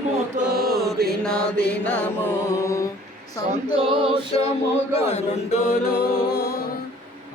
సంతోషముతో దిన దినము. సంతోషముగా నుండును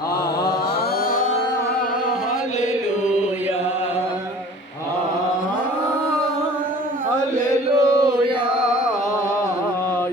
ఆ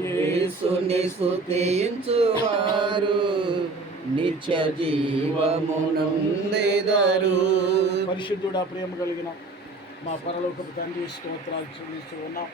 యేసుని స్తుతించువారు. నిత్య జీవమునందెదరు. పరిశుద్ధుడా ప్రేమ కలిగిన మా పరలోకపు తండ్రి స్తోత్రాలు చెల్లిస్తూ ఉన్నాం.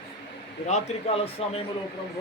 ఈ రాత్రికాల సమయంలో ప్రభు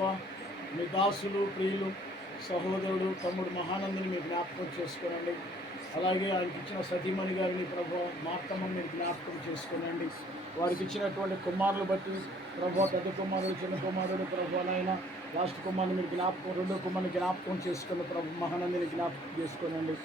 మీ దాసులు ప్రియులు సహోదరుడు తమ్ముడు మహానందుని మీ జ్ఞాపకం చేసుకోనండి. అలాగే ఆయనకి ఇచ్చిన సతీమణి గారిని ప్రభు మార్తమ్మని మీరు జ్ఞాపకం చేసుకోనండి. వారికి ఇచ్చినటువంటి కుమారులు బట్టి ప్రభు పెద్ద కుమారుడు చిన్న కుమారుడు ప్రభు నాయన లాస్ట్ కుమారుని మీరు జ్ఞాపకం రెండో కుమారుని జ్ఞాపకం చేసుకున్న ప్రభు మహానందిని జ్ఞాపకం చేసుకోనండి.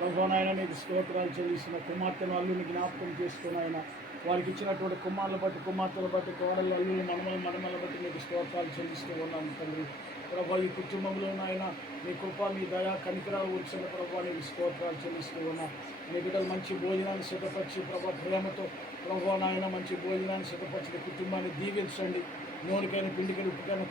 ప్రభునాయన నీకు స్తోత్రాలు చెల్లిస్తున్న కుమార్తెను అల్లుని జ్ఞాపకం చేసుకున్నాయన వారికి ఇచ్చినటువంటి కుమారులు బట్టి కుమార్తెలు బట్టి కోడలు అల్లులు మనమల మనమల బట్టి నీకు స్తోత్రాలు చెల్లిస్తూ ఉన్నాను తండ్రి. ప్రభా ఈ కుటుంబంలో నాయన మీ కృప మీ దయా కనికరాలు వచ్చిన ప్రభా నీ స్తోత్రాలు చెల్లిస్తూ ఉన్నా మీ బిడ్డలు మంచి భోజనాన్ని సిద్ధపరిచి ప్రభా ప్రేమతో ప్రభా నాయన మంచి భోజనాన్ని సిద్ధపరిచిన కుటుంబాన్ని దీవించండి. నూనెకైనా పిండికైనా ఉప్పుకైనా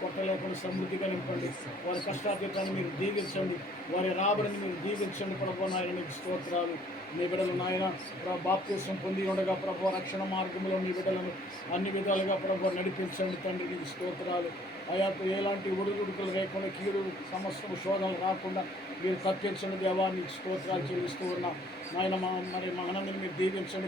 కొట్ట లేకుండా సమృద్ధిగా నింపండి. వారి కష్టాతీతాన్ని మీరు దీవించండి. వారి రాబడిని మీరు దీవించండి ప్రభా నాయన మీకు స్తోత్రాలు. మీ బిడ్డలు నాయన ప్రభా బాప్తీసం పొంది ఉండగా ప్రభా రక్షణ మార్గంలో మీ బిడ్డలను అన్ని విధాలుగా ప్రభా నడిపించండి తండ్రి మీకు స్తోత్రాలు. అయాకు ఎలాంటి ఉడుగుడుకులు లేకుండా కీడు సమస్యలు శోధనలు రాకుండా మీరు తప్పించండి దేవా నీకు స్తోత్రాలు చెల్లిస్తూ ఉన్నాం. నాయన మా మరి మనందరినీ మీరు దీవించండి.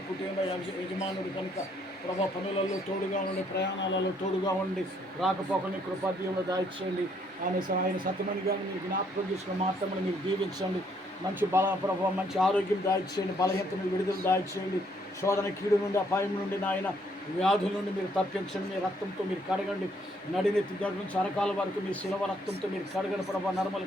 కుటుంబ యజ- యజమానుడు కనుక ప్రభా పనులలో తోడుగా ఉండి ప్రయాణాలలో తోడుగా ఉండి రాకపోకని కృపాదీయంలో దాయిచేయండి ఆయన ఆయన సత్యమని గారిని మీరు జ్ఞాపకం చేసుకుని మాత్రమే మీరు దీవించండి. మంచి బల ప్రభావ మంచి ఆరోగ్యం దాయిచేయండి బలహీనత మీద విడుదల దాయిచేయండి శోధన కీడు నుండి అపాయం నుండి నాయన వ్యాధుల నుండి మీరు తప్పించండి. మీ రక్తంతో మీరు కడగండి. నడినెత్తి దగ్గర నుంచి అరకాల వరకు మీ శిలవ రక్తంతో మీరు కడగండి. ప్రభా నర్మలు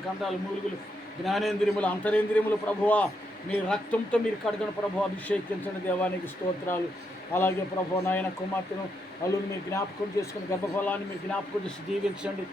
కండాలు మూలుగులు జ్ఞానేంద్రియములు అంతరేంద్రియములు ప్రభువా మీ రక్తంతో మీరు కడగండి ప్రభు అభిషేకించండి దేవానికి స్తోత్రాలు. అలాగే ప్రభు నాయన కుమార్తెను అల్లుని మీరు జ్ఞాపకం చేసుకుని గర్భఫలాన్ని మీరు జ్ఞాపకం చేసి దీవించండి.